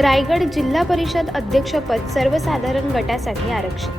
रायगड जिल्हा परिषद अध्यक्षपद सर्वसाधारण गटासाठी आरक्षण.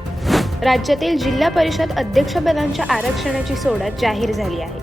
राज्यातील जिल्हा परिषद अध्यक्षपदांच्या आरक्षणाची सोडत जाहीर झाली आहे.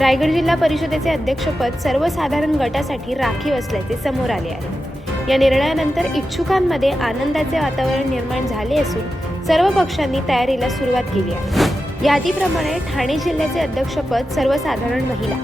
रायगड जिल्हा परिषदेचे अध्यक्षपद सर्वसाधारण गटासाठी राखीव असल्याचे समोर आले आहे. या निर्णयानंतर इच्छुकांमध्ये आनंदाचे वातावरण निर्माण झाले असून सर्व पक्षांनी तयारीला सुरुवात केली आहे. यादीप्रमाणे ठाणे जिल्ह्याचे अध्यक्षपद सर्वसाधारण महिला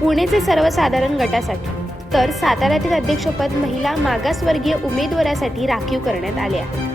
पुणेचे सर्वसाधारण गटासाठी तर साताऱ्यातील अध्यक्षपद महिला मागासवर्गीय उमेदवारासाठी राखीव करण्यात आले आहे.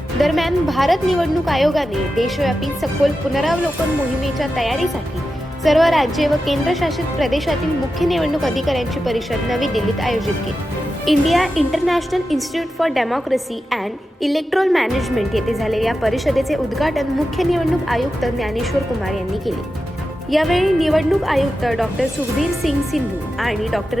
दरम्यान भारत निवडणूक आयोगाने देशव्यापी सखोल पुनरावलोकन मोहिमेच्या तयारीसाठी सर्व राज्ये व केंद्रशासित प्रदेशातील मुख्य निवडणूक अधिकाऱ्यांची परिषद नवी दिल्लीत आयोजित केली. India International Institute for Democracy and Electoral Management येथे झालेल्या परिषदेचे उद्घाटन मुख्य निवडणूक आयुक्त ज्ञानेश्वर कुमार यांनी केले. यावेळी निवडणूक आयुक्त डॉक्टर सुखबीर सिंग सिंधू आणि डॉक्टर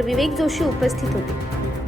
विवेक जोशी उपस्थित होते.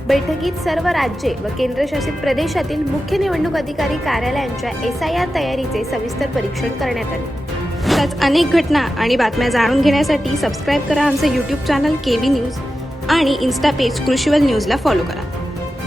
बैठकीत सर्व राज्ये व केंद्रशासित प्रदेशातील मुख्य निवडणूक अधिकारी कार्यालयांच्या एस आय आर तयारीचे सविस्तर परीक्षण करण्यात आले. त्याच अनेक घटना आणि बातम्या जाणून घेण्यासाठी सबस्क्राईब करा आमचं YouTube channel K V news आणि इन्स्टा पेज कृषीवल न्यूजला फॉलो करा.